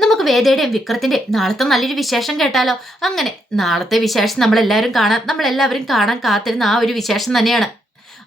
നമുക്ക് വേദയുടെയും വിക്രത്തിന്റെയും നാളത്തെ നല്ലൊരു വിശേഷം കേട്ടാലോ? അങ്ങനെ നാളത്തെ വിശേഷം നമ്മളെല്ലാവരും കാണാൻ നമ്മളെല്ലാവരും കാണാൻ കാത്തിരുന്ന ആ ഒരു വിശേഷം തന്നെയാണ്.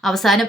അവസാനം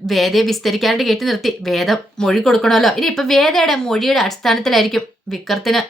വേദയെ വിസ്തരിക്കാണ്ട് കേട്ടി നിർത്തി. വേദം മൊഴി കൊടുക്കണമല്ലോ. ഇനി ഇപ്പൊ വേദയുടെ മൊഴിയുടെ അടിസ്ഥാനത്തിലായിരിക്കും വിക്രത്തിന്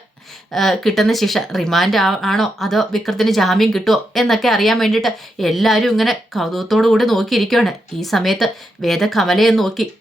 കിട്ടുന്ന ശിക്ഷ. റിമാൻഡ് ആണോ? അതോ വിക്രത്തിന് ജാമ്യം കിട്ടുമോ എന്നൊക്കെ അറിയാൻ വേണ്ടിയിട്ട് എല്ലാവരും ഇങ്ങനെ കൗതുകത്തോടു കൂടി നോക്കിയിരിക്കുകയാണ്. ഈ സമയത്ത് വേദ കമലയെ നോക്കി.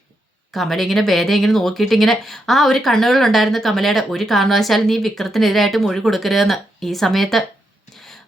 കമല ഇങ്ങനെ വേദ ഇങ്ങനെ നോക്കിയിട്ട് ഇങ്ങനെ ആ ഒരു കണ്ണുകളിലുണ്ടായിരുന്ന കമലയുടെ ഒരു കാരണവശാലും നീ വിക്രത്തിനെതിരായിട്ട് മൊഴി കൊടുക്കരുതെന്ന്. ഈ സമയത്ത്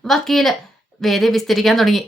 വക്കീൽ വേദയെ വിസ്തരിക്കാൻ തുടങ്ങി.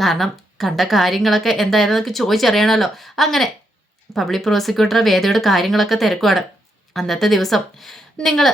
കാരണം കണ്ട കാര്യങ്ങളൊക്കെ എന്തായിരുന്നൊക്കെ ചോദിച്ചറിയണമല്ലോ. അങ്ങനെ പബ്ലിക് പ്രോസിക്യൂട്ടർ വേദയുടെ കാര്യങ്ങളൊക്കെ തിരക്കുവാണ്. അന്നത്തെ ദിവസം നിങ്ങൾ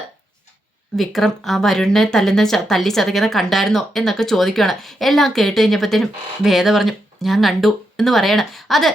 വിക്രം ആ വരുണിനെ തല്ലുന്ന തല്ലി ചതയ്ക്കുന്ന കണ്ടായിരുന്നോ? എന്നൊക്കെ ചോദിക്കുകയാണ് എല്ലാം കേട്ട് കഴിഞ്ഞപ്പോഴത്തേനും വേദ പറഞ്ഞു ഞാൻ കണ്ടു എന്ന് പറയണം. അത്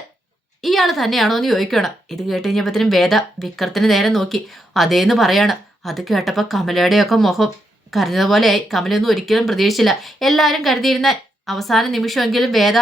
ഇയാൾ തന്നെയാണോ എന്ന് ചോദിക്കണം ഇത് കേട്ട് കഴിഞ്ഞപ്പോഴത്തേനും വേദ വിക്രത്തിന് നേരെ നോക്കി. അതേന്ന് പറയാണ്. അത് കേട്ടപ്പോൾ കമലയുടെയൊക്കെ മുഖം കരഞ്ഞതുപോലെയായി. കമലൊന്നും ഒരിക്കലും പ്രതീക്ഷിച്ചില്ല. എല്ലാവരും കരുതിയിരുന്ന അവസാന നിമിഷമെങ്കിലും വേദ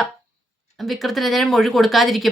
വിക്രത്തിനെതിരെ മൊഴി കൊടുക്കാതിരിക്കും.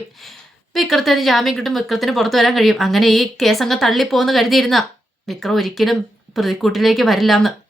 വിക്രത്തിന് ജാമ്യം കിട്ടും. വിക്രത്തിന് പുറത്തു വരാൻ കഴിയും. അങ്ങനെ ഈ കേസങ്ങ് തള്ളിപ്പോന്ന് കരുതിയിരുന്ന വിക്രം ഒരിക്കലും പ്രതിക്കൂട്ടിലേക്ക് വരില്ല എന്ന്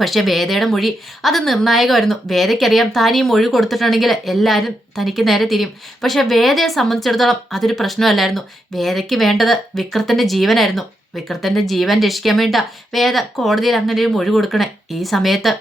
പക്ഷെ വേദയുടെ മൊഴി അത് നിർണായകമായിരുന്നു. വേദയ്ക്കറിയാം താൻ ഈ മൊഴി കൊടുത്തിട്ടുണ്ടെങ്കിൽ എല്ലാവരും തനിക്ക് നേരെ തിരിയും. പക്ഷെ വേദയെ സംബന്ധിച്ചിടത്തോളം അതൊരു പ്രശ്നമല്ലായിരുന്നു. വേദയ്ക്ക് വേണ്ടത് വിക്രത്തിന്റെ ജീവനായിരുന്നു. വിക്രത്തിന്റെ ജീവൻ രക്ഷിക്കാൻ വേണ്ട വേദ കോടതിയിൽ അങ്ങനെ ഒരു മൊഴി കൊടുക്കണേ. ഈ സമയത്ത്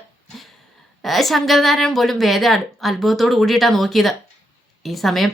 ശങ്കരനാരായണൻ പോലും വേദ അത്ഭുതത്തോട് കൂടിയിട്ടാണ് നോക്കിയത്. ഈ സമയം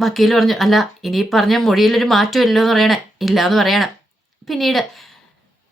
വക്കീൽ പറഞ്ഞു അല്ല ഇനി പറഞ്ഞ മൊഴിയിലൊരു മാറ്റം ഇല്ലോ എന്ന് പറയണേ. ഇല്ല എന്ന് പറയണേ. പിന്നീട്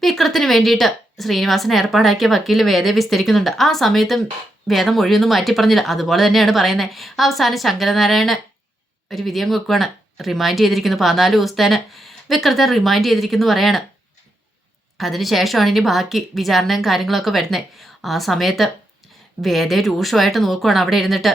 വിക്രത്തിന് വേണ്ടിയിട്ട് ശ്രീനിവാസൻ ഏർപ്പാടാക്കിയ വക്കീൽ വേദയെ വിസ്തരിക്കുന്നുണ്ട്. ആ സമയത്തും വേദം മൊഴിയൊന്നും മാറ്റി പറഞ്ഞില്ല. അതുപോലെ തന്നെയാണ് പറയുന്നത് അവസാനം ശങ്കരനാരായണ ഒരു വിധിയം വെക്കുവാണ്. റിമൈൻഡ് ചെയ്തിരിക്കുന്നു. പതിനാല് ദിവസത്തേന് വിക്രത്തെ റിമൈൻഡ് ചെയ്തിരിക്കുന്നു പറയാണ്. അതിനുശേഷമാണ് ഇനി ബാക്കി വിചാരണയും കാര്യങ്ങളൊക്കെ വരുന്നത് ആ സമയത്ത് വേദയെ രൂക്ഷമായിട്ട് നോക്കുവാണ്. അവിടെ ഇരുന്നിട്ട്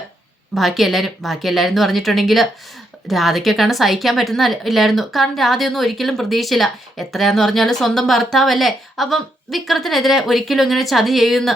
ബാക്കി എല്ലാവരും ബാക്കി എല്ലാവരും എന്ന് പറഞ്ഞിട്ടുണ്ടെങ്കിൽ രാധയ്ക്കൊക്കെയാണ് സഹിക്കാൻ പറ്റുന്ന ഇല്ലായിരുന്നു. കാരണം രാധയൊന്നും ഒരിക്കലും പ്രതീക്ഷയില്ല എത്രയാന്ന് പറഞ്ഞാലും സ്വന്തം ഭർത്താവല്ലേ? അപ്പം വിക്രത്തിനെതിരെ ഒരിക്കലും ഇങ്ങനെ ചതി ചെയ്യുമെന്ന്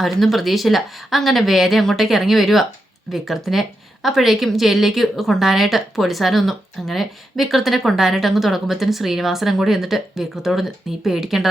അവരൊന്നും പ്രതീക്ഷയില്ല അങ്ങനെ വേദ അങ്ങോട്ടേക്ക് ഇറങ്ങി വരിക വിക്രത്തിനെ അപ്പോഴേക്കും ജയിലിലേക്ക് കൊണ്ടുപോകാനായിട്ട് പോലീസുകാരൻ വന്നു. അങ്ങനെ വിക്രത്തിനെ കൊണ്ടുപോകാനായിട്ട് അങ്ങ് തുടങ്ങുമ്പോഴത്തേനും ശ്രീനിവാസൻ അങ്ങോട്ട് എന്നിട്ട് വിക്രത്തോട് നീ പേടിക്കണ്ട.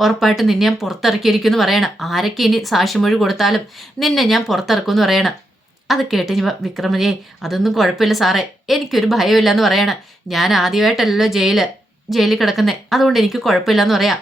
ഉറപ്പായിട്ട് നിന്നെ ഞാൻ പുറത്തിറക്കിയിരിക്കും എന്ന് പറയണം. ആരൊക്കെ ഇനി സാക്ഷിമൊഴി കൊടുത്താലും നിന്നെ ഞാൻ പുറത്തിറക്കും എന്ന് പറയണം. അത് കേട്ട് വിക്രമനെ അതൊന്നും കുഴപ്പമില്ല സാറേ. എനിക്കൊരു ഭയമില്ല എന്ന് പറയണം. ഞാൻ ആദ്യമായിട്ടല്ലല്ലോ ജയിൽ ജയിലിൽ കിടക്കുന്നേ. അതുകൊണ്ട് എനിക്ക് കുഴപ്പമില്ല എന്ന് പറയാം.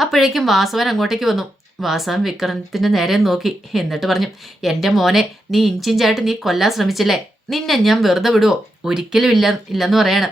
അപ്പോഴേക്കും വാസവൻ അങ്ങോട്ടേക്ക് വന്നു. വാസവൻ വിക്രമത്തിന്റെ നേരെ നോക്കി. എന്നിട്ട് പറഞ്ഞു എന്റെ മോനെ നീ ഇഞ്ചിഞ്ചായിട്ട് നീ കൊല്ലാൻ ശ്രമിച്ചില്ലേ? നിന്നെ ഞാൻ വെറുതെ വിടുവോ? ഒരിക്കലും ഇല്ല ഇല്ലെന്ന് പറയണം.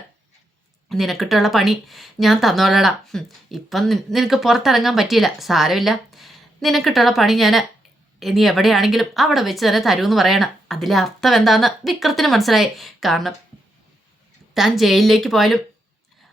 നിനക്കിട്ടുള്ള പണി ഞാൻ തന്നോളടാ. ഇപ്പം നിനക്ക് പുറത്തിറങ്ങാൻ പറ്റിയില്ല. സാരമില്ല. നിനക്കിട്ടുള്ള പണി ഞാൻ നീ എവിടെയാണെങ്കിലും അവിടെ വെച്ച് തന്നെ തരുമെന്ന് പറയണം. അതിലെ അർത്ഥം എന്താന്ന് വിക്രത്തിന് മനസ്സിലായി. കാരണം താൻ ജയിലിലേക്ക് പോയാലും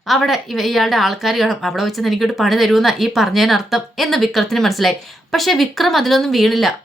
അവിടെ ഇവ ഇയാളുടെ ആൾക്കാർ കാണും. അവിടെ വെച്ച് എനിക്കൊരു പണി തരുമെന്ന ഈ പറഞ്ഞതിനർത്ഥം എന്ന് വിക്രത്തിന് മനസ്സിലായി. പക്ഷെ വിക്രം അതിലൊന്നും വീണില്ല.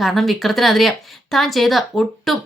കാരണം വിക്രത്തിനറിയാം താൻ ചെയ്ത ഒട്ടും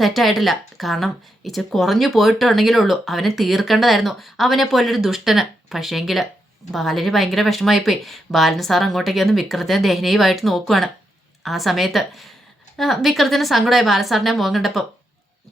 തെറ്റായിട്ടില്ല. കാരണം ഇച്ചിരി കുറഞ്ഞു പോയിട്ടുണ്ടെങ്കിലേ ഉള്ളൂ അവനെ തീർക്കേണ്ടതായിരുന്നു. അവനെ പോലൊരു ദുഷ്ടന്. പക്ഷേങ്കിൽ ബാലന് ഭയങ്കര വിഷമമായിപ്പോയി. ബാലൻ സാർ അങ്ങോട്ടേക്ക് വന്ന് വിക്രത്തിനെ ദഹനീയമായിട്ട് നോക്കുവാണ്. ആ സമയത്ത് വിക്രത്തിന് സങ്കടമായി ബാലസാറിനെ മോൻ കണ്ടപ്പം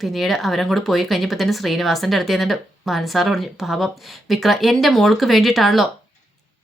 പിന്നീട് അവരും കൂടെ പോയി കഴിഞ്ഞപ്പോൾ തന്നെ ശ്രീനിവാസന്റെ അടുത്ത് ചെന്നിട്ട് ബാലസാറ് പറഞ്ഞു പാപം വിക്ര എന്റെ മോൾക്ക് വേണ്ടിയിട്ടാണല്ലോ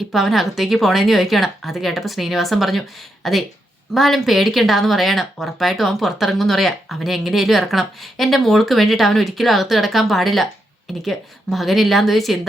ഇപ്പം അവൻ അകത്തേക്ക് പോണേന്ന് ചോദിക്കുകയാണ്. അത് കേട്ടപ്പോൾ ശ്രീനിവാസൻ പറഞ്ഞു അതെ ബാലൻ പേടിക്കണ്ടെന്ന് പറയാണ്. ഉറപ്പായിട്ടും അവൻ പുറത്തിറങ്ങും എന്ന് പറയാം. അവനെ എങ്ങനെയും ഇറക്കണം. എന്റെ മോൾക്ക് വേണ്ടിയിട്ട് അവൻ ഒരിക്കലും അകത്ത് കിടക്കാൻ പാടില്ല. എനിക്ക് മകനില്ലാന്നൊരു ചിന്ത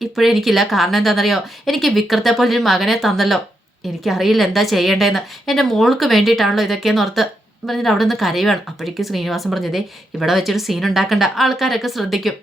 ഇപ്പോഴെനിക്കില്ല കാരണം എന്താണെന്നറിയോ? എനിക്ക് വിക്രത്തെ ഒരു മകനെ തന്നല്ലോ. എനിക്കറിയില്ല എന്താ ചെയ്യേണ്ടതെന്ന്. എന്റെ മോൾക്ക് വേണ്ടിയിട്ടാണല്ലോ ഇതൊക്കെയെന്ന് ഓർത്ത് പറഞ്ഞിട്ട് അവിടെ നിന്ന് കരയുവാണ്. അപ്പോഴേക്കും ശ്രീനിവാസൻ പറഞ്ഞതേ ഇവിടെ വെച്ചൊരു സീൻ ഉണ്ടാക്കണ്ട. ആൾക്കാരൊക്കെ ശ്രദ്ധിക്കും.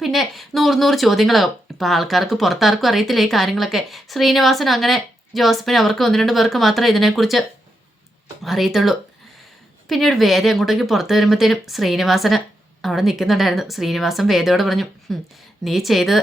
പിന്നെ നൂറ് നൂറ് ചോദ്യങ്ങളാവും. ഇപ്പം ആൾക്കാർക്ക് പുറത്താർക്കും അറിയത്തില്ല ഈ കാര്യങ്ങളൊക്കെ. ശ്രീനിവാസൻ അങ്ങനെ ജോസഫിന് അവർക്ക് ഒന്ന് രണ്ട് പേർക്ക് മാത്രമേ ഇതിനെക്കുറിച്ച് അറിയത്തുള്ളൂ. പിന്നീട് വേദ അങ്ങോട്ടേക്ക് പുറത്ത് വരുമ്പോഴത്തേനും ശ്രീനിവാസന് അവിടെ നിൽക്കുന്നുണ്ടായിരുന്നു. ശ്രീനിവാസൻ വേദയോട് പറഞ്ഞു നീ ചെയ്തത്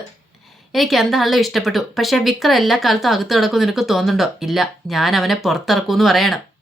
എനിക്ക് എന്താണല്ലോ ഇഷ്ടപ്പെട്ടു. പക്ഷെ വിക്രം എല്ലാ കാലത്തും അകത്ത് കിടക്കും നിനക്ക് തോന്നുന്നുണ്ടോ? ഇല്ല. ഞാൻ അവനെ പുറത്തിറക്കൂന്ന് പറയണം.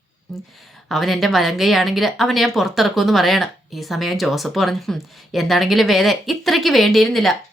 അവൻ എന്റെ വലങ്കയാണെങ്കിൽ അവനെ ഞാൻ പുറത്തിറക്കുമെന്ന് പറയണം. ഈ സമയം ജോസഫ് പറഞ്ഞു "ഹും, എന്താണെങ്കിലും വേദ ഇത്രയ്ക്ക് വേണ്ടിയിരുന്നില്ല.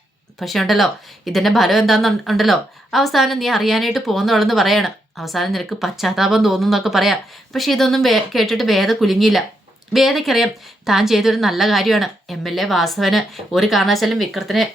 പക്ഷെ ഉണ്ടല്ലോ ഇതിന്റെ ഫലം എന്താണെന്ന് ഉണ്ടല്ലോ. അവസാനം നീ അറിയാനായിട്ട് പോകുന്നവളെന്ന് പറയണം. അവസാനം നിനക്ക് പശ്ചാത്താപം തോന്നുന്നൊക്കെ പറയാം. പക്ഷെ ഇതൊന്നും വേ- കേട്ടിട്ട് വേദ കുലുങ്ങിയില്ല. വേദയ്ക്കറിയാം താൻ ചെയ്തൊരു നല്ല കാര്യമാണ്. എം എൽ എ വാസവന് ഒരു കാരണവശാലും വിക്രത്തിനെ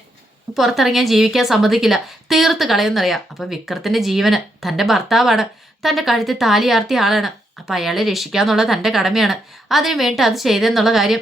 പുറത്തിറങ്ങിയാൽ ജീവിക്കാൻ സമ്മതിക്കില്ല. തീർത്ത് കളയുന്നറിയാം അപ്പൊ വിക്രത്തിന്റെ ജീവന് തന്റെ ഭർത്താവാണ്. തന്റെ കഴുത്തിൽ താലിയാർത്തിയ ആളാണ്. അപ്പൊ അയാളെ രക്ഷിക്കാന്നുള്ള തന്റെ കടമയാണ്. അതിനു വേണ്ടി അത് ചെയ്തെന്നുള്ള കാര്യം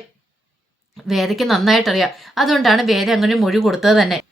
വേദയ്ക്ക് നന്നായിട്ടറിയാം. അതുകൊണ്ടാണ് വേദ അങ്ങനെ മൊഴി കൊടുത്തത് തന്നെ.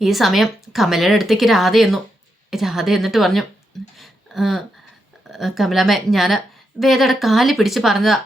ഈ സമയം കമലയുടെ അടുത്തേക്ക് രാധ എന്നു. രാധ എന്നിട്ട് പറഞ്ഞു കമലാമ്മ ഞാൻ വേദയുടെ കാൽ പിടിച്ച് പറഞ്ഞതാ.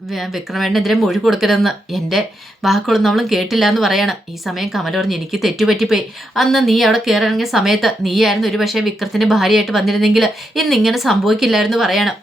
വിക്രമേട്ടനെതിരെ മൊഴി കൊടുക്കരുതെന്ന് എന്റെ വാക്കുകളൊന്നും അവളും കേട്ടില്ല എന്ന് പറയാണ്. ഈ സമയം കമൽ പറഞ്ഞ് എനിക്ക് തെറ്റുപറ്റിപ്പോയി. അന്ന് നീ അവിടെ കയറിറങ്ങിയ സമയത്ത് നീയായിരുന്നു ഒരു പക്ഷേ വിക്രത്തിന്റെ ഭാര്യയായിട്ട് വന്നിരുന്നെങ്കിൽ ഇന്ന് ഇങ്ങനെ സംഭവിക്കില്ലായിരുന്നു പറയാണ്.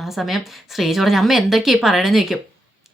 ആ സമയം ശ്രീജ പറഞ്ഞ അമ്മ എന്തൊക്കെയായി പറയണമെന്ന് ചോദിക്കും.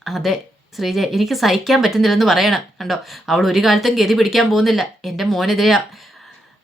അതെ ശ്രീജ എനിക്ക് സഹിക്കാൻ പറ്റുന്നില്ലെന്ന് പറയണം. കണ്ടോ അവൾ ഒരു കാലത്തും ഗതി പിടിക്കാൻ പോകുന്നില്ല. എന്റെ മോനെതിരെ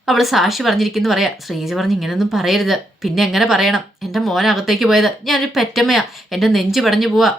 അവൾ സാക്ഷി പറഞ്ഞിരിക്കുന്നു പറയാം. ശ്രീജ പറഞ്ഞ് ഇങ്ങനെയൊന്നും പറയരുത്. പിന്നെ എങ്ങനെ പറയണം? എന്റെ മോനകത്തേക്ക് പോയത് ഞാനൊരു പെറ്റമ്മയാ. എന്റെ നെഞ്ചു പടഞ്ഞു പോവാ.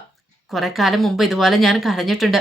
കുറെ കാലം മുമ്പ് ഇതുപോലെ ഞാൻ കരഞ്ഞിട്ടുണ്ട്.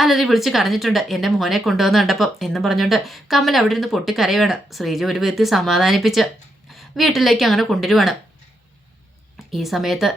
അലറി വിളിച്ച് കരഞ്ഞിട്ടുണ്ട്. എന്റെ മോനെ കൊണ്ടുവന്ന് കണ്ടപ്പോൾ എന്നും പറഞ്ഞുകൊണ്ട് കമ്മൽ അവിടെ ഇരുന്ന് പൊട്ടിക്കരയുവാണ് ശ്രീജ ഒരു വിധത്തിൽ സമാധാനിപ്പിച്ച് വീട്ടിലേക്ക് അങ്ങനെ കൊണ്ടുവരുവാണ്. ഈ സമയത്ത്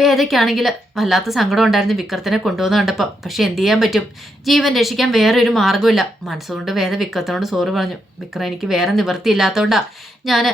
വേദയ്ക്കാണെങ്കിൽ വല്ലാത്ത സങ്കടം ഉണ്ടായിരുന്നു വിക്രത്തിനെ കൊണ്ടുവന്ന് കണ്ടപ്പോൾ പക്ഷെ എന്ത് ചെയ്യാൻ പറ്റും? ജീവൻ രക്ഷിക്കാൻ വേറെ ഒരു മാർഗമില്ല മനസ്സുകൊണ്ട് വേദ വിക്രത്തിനോട് സോറി പറഞ്ഞു. വിക്രം എനിക്ക് വേറെ നിവൃത്തി ഇല്ലാത്തതുകൊണ്ടാണ് ഞാൻ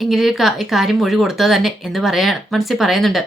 ഇങ്ങനെ ഒരു കാര്യം മൊഴി കൊടുത്തത് തന്നെ എന്ന് പറയാൻ മനസ്സിൽ പറയുന്നുണ്ട്.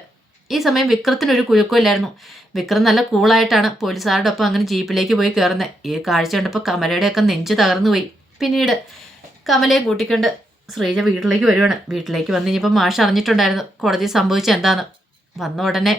ഈ സമയം വിക്രത്തിനൊരു കുഴക്കമില്ലായിരുന്നു. വിക്രം നല്ല കൂളായിട്ടാണ് പോലീസുകാരുടെ ഒപ്പം അങ്ങനെ ജീപ്പിലേക്ക് പോയി കയറുന്നത് ഈ കാഴ്ച കണ്ടപ്പോൾ കമലയുടെയൊക്കെ നെഞ്ച് തകർന്നു പോയി. പിന്നീട് കമലയെ കൂട്ടിക്കൊണ്ട് ശ്രീജ വീട്ടിലേക്ക് വരുവാണ്. വീട്ടിലേക്ക് വന്ന് കഴിഞ്ഞപ്പോൾ മാഷ് അറിഞ്ഞിട്ടുണ്ടായിരുന്നു കോടതി സംഭവിച്ച എന്താന്ന്. വന്ന ഉടനെ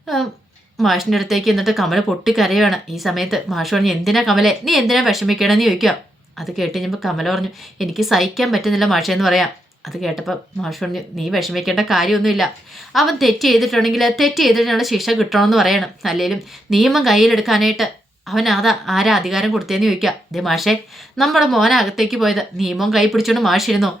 മാഷിന്റെ അടുത്തേക്ക് എന്നിട്ട് കമല പൊട്ടിക്കരയാണ് ഈ സമയത്ത് മാഷ് പറഞ്ഞു എന്തിനാ കമലെ? നീ എന്തിനാ വിഷമിക്കണമെന്ന് ചോദിക്കുക അത് കേട്ട് കഴിഞ്ഞപ്പോൾ കമല പറഞ്ഞു എനിക്ക് സഹിക്കാൻ പറ്റുന്നില്ല മാഷെന്ന് പറയാം. അത് കേട്ടപ്പോൾ മാഷ് പറഞ്ഞു നീ വിഷമിക്കേണ്ട കാര്യമൊന്നുമില്ല. അവൻ തെറ്റ് ചെയ്തിട്ടുണ്ടെങ്കിൽ തെറ്റ് ചെയ്തിട്ടാണ് ശിക്ഷ കിട്ടണമെന്ന് പറയണം. അല്ലെങ്കിലും നിയമം കയ്യിലെടുക്കാനായിട്ട് അവൻ അതാ ആരാ അധികാരം കൊടുത്തേന്ന് ചോദിക്കുക ദേ മാഷേ നമ്മുടെ മോനകത്തേക്ക് പോയത് നിയമം കൈ പിടിച്ചോണ്ട് മാഷിരുന്നോ?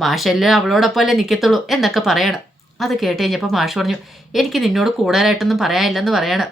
മാഷെല്ലാം അവളോടൊപ്പം അല്ലേ നിൽക്കത്തുള്ളൂ എന്നൊക്കെ പറയണം. അത് കേട്ട് കഴിഞ്ഞപ്പോൾ മാഷ് പറഞ്ഞു എനിക്ക് നിന്നോട് കൂടുതലായിട്ടൊന്നും പറയാനില്ലെന്ന് പറയണം.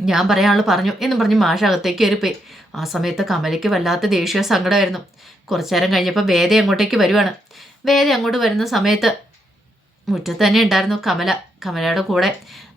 ഞാൻ പറയാനുള്ള പറഞ്ഞു എന്ന് പറഞ്ഞ് മാഷ് അകത്തേക്ക് കയറിപ്പോയി. ആ സമയത്ത് കമലയ്ക്ക് വല്ലാത്ത ദേഷ്യ സങ്കടമായിരുന്നു. കുറച്ചു നേരം കഴിഞ്ഞപ്പോൾ വേദ അങ്ങോട്ടേക്ക് വരുവാണ്. വേദ അങ്ങോട്ട് വരുന്ന സമയത്ത് മുറ്റത്ത് തന്നെ ഉണ്ടായിരുന്നു കമല കമലയുടെ കൂടെ.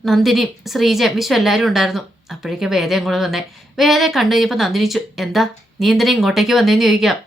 നന്ദിനി ശ്രീജ വിശ്വ എല്ലാവരും ഉണ്ടായിരുന്നു. അപ്പോഴേക്കും വേദ അങ്ങോട്ട് വന്നേ. വേദയെ കണ്ടു കഴിഞ്ഞപ്പോൾ നന്ദിനിച്ചു എന്താ? നീ എന്തിനാ ഇങ്ങോട്ടേക്ക് വന്നേന്ന് ചോദിക്കാം?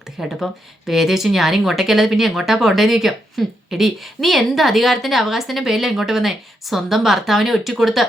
അത് കേട്ടപ്പം വേദ വെച്ചു ഞാൻ ഇങ്ങോട്ടേക്കല്ലാതെ പിന്നെ എങ്ങോട്ടാ പോകണ്ടേന്ന് ചോദിക്കാം. എടി നീ എന്ത് അധികാരത്തിന്റെ അവകാശത്തിന്റെ പേരിൽ ഇങ്ങോട്ട് വന്നേ? സ്വന്തം ഭർത്താവിനെ ഒറ്റിക്കൊടുത്ത്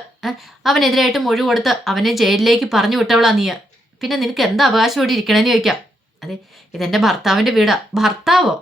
അവനെതിരായിട്ട് മൊഴി കൊടുത്ത് അവനെ ജയിലിലേക്ക് പറഞ്ഞു വിട്ടവളാ നീ പിന്നെ നിനക്ക് എന്താ അവകാശം ഇവിടെ ഇരിക്കണമെന്ന് ചോദിക്കാം. അതെ ഇതെന്റെ ഭർത്താവിന്റെ വീടാ. ഭർത്താവോ?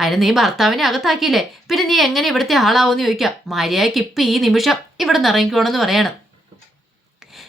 അതിന് നീ ഭർത്താവിനെ അകത്താക്കിയില്ലേ? പിന്നെ നീ എങ്ങനെ ഇവിടുത്തെ ആളാവോന്ന് ചോദിക്കാം. മര്യാദയ്ക്ക് ഇപ്പം ഈ നിമിഷം ഇവിടെ നിന്ന് ഇറങ്ങിക്കോണെന്ന് പറയണം.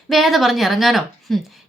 വേദ പറഞ്ഞ് ഇറങ്ങാനോ?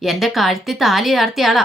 എന്റെ കാഴ്ത്തി താലി ആർത്തിയ ആളാ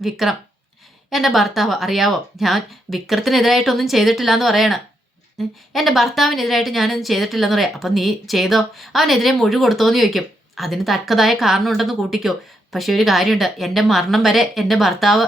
വിക്രം. എന്റെ ഭർത്താവ് അറിയാവോ? ഞാൻ വിക്രത്തിനെതിരായിട്ടൊന്നും ചെയ്തിട്ടില്ല എന്ന് പറയണം എന്റെ ഭർത്താവിനെതിരായിട്ട് ഞാനൊന്നും ചെയ്തിട്ടില്ലെന്ന് പറയാം. അപ്പം നീ ചെയ്തോ? അവനെതിരെ മൊഴി കൊടുത്തോന്ന് ചോദിക്കും. അതിന് തക്കതായ കാരണമുണ്ടെന്ന് കൂട്ടിക്കോ. പക്ഷെ ഒരു കാര്യമുണ്ട്. എന്റെ മരണം വരെ എന്റെ ഭർത്താവ്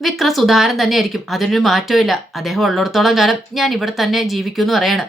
വിക്ര സുധാരൻ തന്നെയായിരിക്കും. അതിനൊരു മാറ്റവും അദ്ദേഹം ഉള്ളിടത്തോളം കാലം ഞാൻ ഇവിടെ തന്നെ ജീവിക്കുമെന്ന് പറയണം.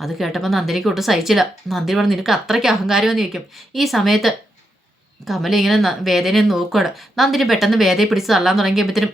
അത് കേട്ടപ്പോൾ നന്ദിനിക്ക് ഒട്ടും സഹിച്ചില്ല. നന്ദിനി പറഞ്ഞു നിനക്ക് അത്രയ്ക്ക് അഹങ്കാരമെന്ന് ചോദിക്കും. ഈ സമയത്ത് കമല ഇങ്ങനെ വേദനയെ നോക്കുകയാണ് നന്ദിനി പെട്ടെന്ന് വേദയെ പിടിച്ച് തള്ളാൻ തുടങ്ങിയപ്പോഴത്തേനും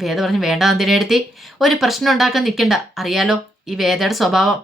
വേദ പറഞ്ഞു വേണ്ട നന്ദിനെ എടുത്തി ഒരു പ്രശ്നം ഉണ്ടാക്കാൻ നിൽക്കണ്ട. അറിയാലോ ഈ വേദയുടെ സ്വഭാവം.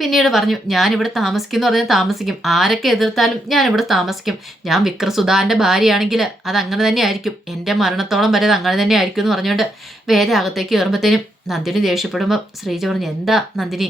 പിന്നീട് പറഞ്ഞു ഞാനിവിടെ താമസിക്കും എന്ന് പറഞ്ഞാൽ താമസിക്കും. ആരൊക്കെ എതിർത്താലും ഞാനിവിടെ താമസിക്കും. ഞാൻ വിക്രസുധാന്റെ ഭാര്യയാണെങ്കിൽ അത് അങ്ങനെ തന്നെ ആയിരിക്കും എന്റെ മരണത്തോളം വരെ അത് അങ്ങനെ തന്നെ ആയിരിക്കും എന്ന് പറഞ്ഞുകൊണ്ട് വേദ അകത്തേക്ക് കയറുമ്പോഴത്തേനും നന്ദിനി ദേഷ്യപ്പെടുമ്പോൾ ശ്രീജ പറഞ്ഞു എന്താ നന്ദിനി?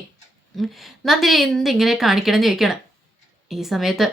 നന്ദിനി എന്തിങ്ങനെ കാണിക്കണമെന്ന് ചോദിക്കണം ഈ സമയത്ത്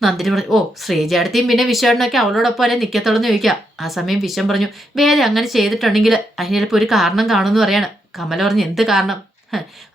നന്ദിനി പറഞ്ഞു ഓ ശ്രീജേടത്തെയും പിന്നെ വിശ്വടനൊക്കെ അവളോടൊപ്പം അല്ലെ നിൽക്കത്തുള്ളൂ ചോദിക്കാം ആ സമയം വിശ്വം പറഞ്ഞു വേദ അങ്ങനെ ചെയ്തിട്ടുണ്ടെങ്കിൽ അതിന് ചിലപ്പോൾ ഒരു കാരണം കാണുമെന്ന് പറയാണ്. കമല പറഞ്ഞു എന്ത് കാരണം?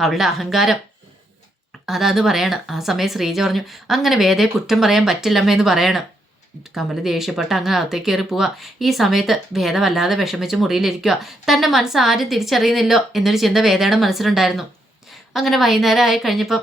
അവളുടെ അഹങ്കാരം അതാത് പറയണം. ആ സമയം ശ്രീജ പറഞ്ഞു അങ്ങനെ വേദയെ കുറ്റം പറയാൻ പറ്റില്ലമ്മ എന്ന് പറയണം. കമല ദേഷ്യപ്പെട്ട് അങ്ങ് അകത്തേക്ക് കയറി പോവാ. ഈ സമയത്ത് വേദ വല്ലാതെ വിഷമിച്ച് മുറിയിലിരിക്കുക തന്റെ മനസ്സ് ആരും തിരിച്ചറിയുന്നില്ലോ എന്നൊരു ചിന്ത വേദയുടെ മനസ്സിലുണ്ടായിരുന്നു. അങ്ങനെ വൈകുന്നേരം ആയി കഴിഞ്ഞപ്പം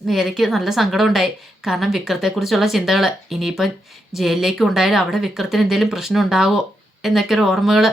വേദയ്ക്ക് നല്ല സങ്കടമുണ്ടായി. കാരണം വിക്രത്തെക്കുറിച്ചുള്ള ചിന്തകൾ ഇനിയിപ്പം ജയിലിലേക്ക് ഉണ്ടായാലും അവിടെ വിക്രത്തിന് എന്തെങ്കിലും പ്രശ്നം ഉണ്ടാവോ എന്നൊക്കെ ഒരു ഓർമ്മകൾ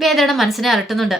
വേദയുടെ മനസ്സിനെ അലട്ടുന്നുണ്ട്.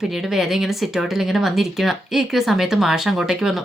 പിന്നീട് വേദ ഇങ്ങനെ സിറ്റ് ഔട്ടിൽ ഇങ്ങനെ വന്നിരിക്കണം ഈ സമയത്ത് മാഷ് അങ്ങോട്ടേക്ക് വന്നു.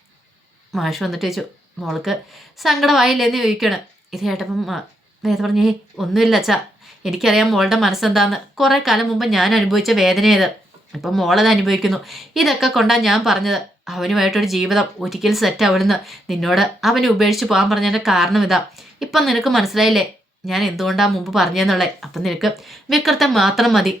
മാഷ് വന്നിട്ട് ചോദിച്ചു മോൾക്ക് സങ്കടമായില്ലെന്ന് ചോദിക്കണം ഇത് കേട്ടപ്പം വേദ പറഞ്ഞേ ഒന്നുമില്ല അച്ഛാ. എനിക്കറിയാം മോളുടെ മനസ്സെന്താന്ന്. കുറേ കാലം മുമ്പ് ഞാൻ അനുഭവിച്ച വേദനയത്. ഇപ്പം മോളത് അനുഭവിക്കുന്നു. ഇതൊക്കെ കൊണ്ടാണ് ഞാൻ പറഞ്ഞത്. അവനുമായിട്ടൊരു ജീവിതം ഒരിക്കൽ സെറ്റ് അവിടുന്ന് നിന്നോട് അവനെ ഉപേക്ഷിച്ച് പോകാൻ പറഞ്ഞതിന്റെ കാരണം ഇതാ. ഇപ്പം നിനക്ക് മനസ്സിലായില്ലേ? ഞാൻ എന്തുകൊണ്ടാണ് മുമ്പ് പറഞ്ഞെന്നുള്ളത് അപ്പം നിനക്ക് വിക്രത്തെ മാത്രം മതി.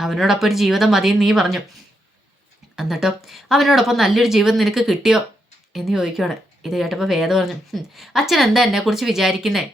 അവനോടൊപ്പം ഒരു ജീവിതം മതി നീ പറഞ്ഞു. എന്നിട്ടോ? അവനോടൊപ്പം നല്ലൊരു ജീവിതം നിനക്ക് കിട്ടിയോ? എന്ന് ചോദിക്കുവാണ്. ഇത് കേട്ടപ്പോൾ വേദ പറഞ്ഞു അച്ഛൻ എന്താ എന്നെക്കുറിച്ച് വിചാരിക്കുന്നേ?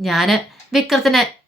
ഞാൻ വിക്രത്തിന്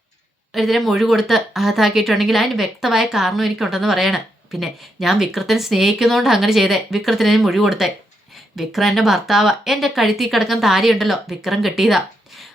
എതിരെ മൊഴി കൊടുത്ത് അകത്താക്കിയിട്ടുണ്ടെങ്കിൽ അതിന് വ്യക്തമായ കാരണം എനിക്കുണ്ടെന്ന് പറയണം. പിന്നെ ഞാൻ വിക്രത്തിനെ സ്നേഹിക്കുന്നതുകൊണ്ട് അങ്ങനെ ചെയ്തേ വിക്രത്തിന് മൊഴി കൊടുത്തേ. വിക്രം എന്റെ ഭർത്താവ്. എന്റെ കഴുത്തി കിടക്കാൻ താരിയുണ്ടല്ലോ വിക്രം കെട്ടിയതാ.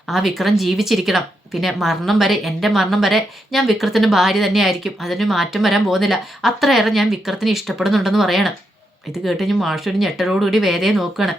ആ വിക്രം ജീവിച്ചിരിക്കണം. പിന്നെ മരണം വരെ എന്റെ മരണം വരെ ഞാൻ വിക്രത്തിന്റെ ഭാര്യ തന്നെയായിരിക്കും. അതിന് മാറ്റം വരാൻ പോകുന്നില്ല. അത്രയേറെ ഞാൻ വിക്രത്തിനെ ഇഷ്ടപ്പെടുന്നുണ്ടെന്ന് പറയണം. ഇത് കേട്ട് ഞാൻ മാഷൊരു ഞെട്ടലോടുകൂടി വേദയെ നോക്കുകയാണ്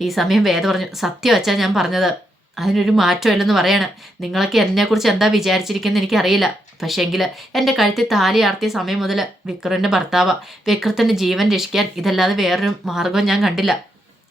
ഈ സമയം വേദ പറഞ്ഞു സത്യം വച്ചാൽ ഞാൻ പറഞ്ഞത്. അതിനൊരു മാറ്റമില്ലെന്ന് പറയണം. നിങ്ങളൊക്കെ എന്നെക്കുറിച്ച് എന്താ വിചാരിച്ചിരിക്കുന്നത് എനിക്കറിയില്ല. പക്ഷേങ്കിൽ എന്റെ കഴുത്തിൽ താലി ആർത്തിയ സമയം മുതൽ വിക്രന്റെ ഭർത്താവ്. വിക്രത്തിന്റെ ജീവൻ രക്ഷിക്കാൻ ഇതല്ലാതെ വേറൊരു മാർഗവും ഞാൻ കണ്ടില്ല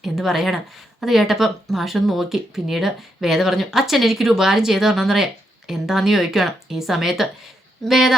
എന്ന് പറയണം. അത് കേട്ടപ്പം മാഷൊന്ന് നോക്കി. പിന്നീട് വേദ പറഞ്ഞു അച്ഛൻ എനിക്കൊരു ഉപകാരം ചെയ്തു തരണമെന്നറിയാം എന്താണെന്ന് ചോദിക്കണം ഈ സമയത്ത് വേദ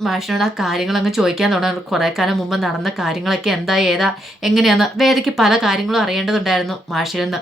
മാഷിനോട് ആ കാര്യങ്ങളങ്ങ് ചോദിക്കാൻ തുടങ്ങി. കുറേ കാലം മുമ്പ് നടന്ന കാര്യങ്ങളൊക്കെ എന്താ ഏതാ എങ്ങനെയാന്ന് വേദയ്ക്ക് പല കാര്യങ്ങളും അറിയേണ്ടതുണ്ടായിരുന്നു മാഷിൽ നിന്ന്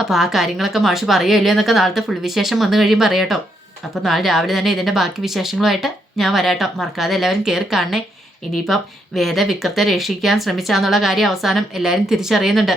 അപ്പോൾ ആ കാര്യങ്ങളൊക്കെ മാഷ് പറയുമല്ലോ എന്നൊക്കെ നാളത്തെ ഫുൾ വിശേഷം വന്നു കഴിയുമ്പോൾ അറിയാട്ടോ. അപ്പോൾ നാളെ രാവിലെ തന്നെ ഇതിന്റെ ബാക്കി വിശേഷങ്ങളുമായിട്ട് ഞാൻ വരാട്ടോ. മറക്കാതെ എല്ലാവരും കയറി കാണണേ. ഇനിയിപ്പം വേദ വിക്രത്തെ രക്ഷിക്കാൻ ശ്രമിച്ചാന്നുള്ള കാര്യം അവസാനം എല്ലാവരും തിരിച്ചറിയുന്നുണ്ട്.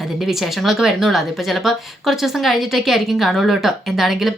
അതിന്റെ വിശേഷങ്ങളൊക്കെ വരുന്നുള്ളൂ. അതിപ്പോൾ ചിലപ്പോൾ കുറച്ച് ദിവസം കഴിഞ്ഞിട്ടൊക്കെ ആയിരിക്കും കാണുള്ളൂ കേട്ടോ. എന്താണെങ്കിലും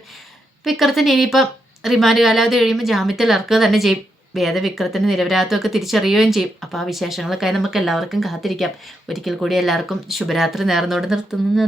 വിക്രത്തിന് ഇനിയിപ്പം റിമാൻഡ് കാലാവധി കഴിയുമ്പോൾ ജാമ്യത്തിൽ ഇറക്കുക തന്നെ ചെയ്യും. വേദവിക്രത്തിന് നിരപരാധമൊക്കെ തിരിച്ചറിയുകയും ചെയ്യും. അപ്പോൾ ആ വിശേഷങ്ങളൊക്കെ നമുക്ക് എല്ലാവർക്കും കാത്തിരിക്കാം. ഒരിക്കൽ കൂടി എല്ലാവർക്കും ശുഭരാത്രി നേർന്നോട് നിർത്തുന്നു.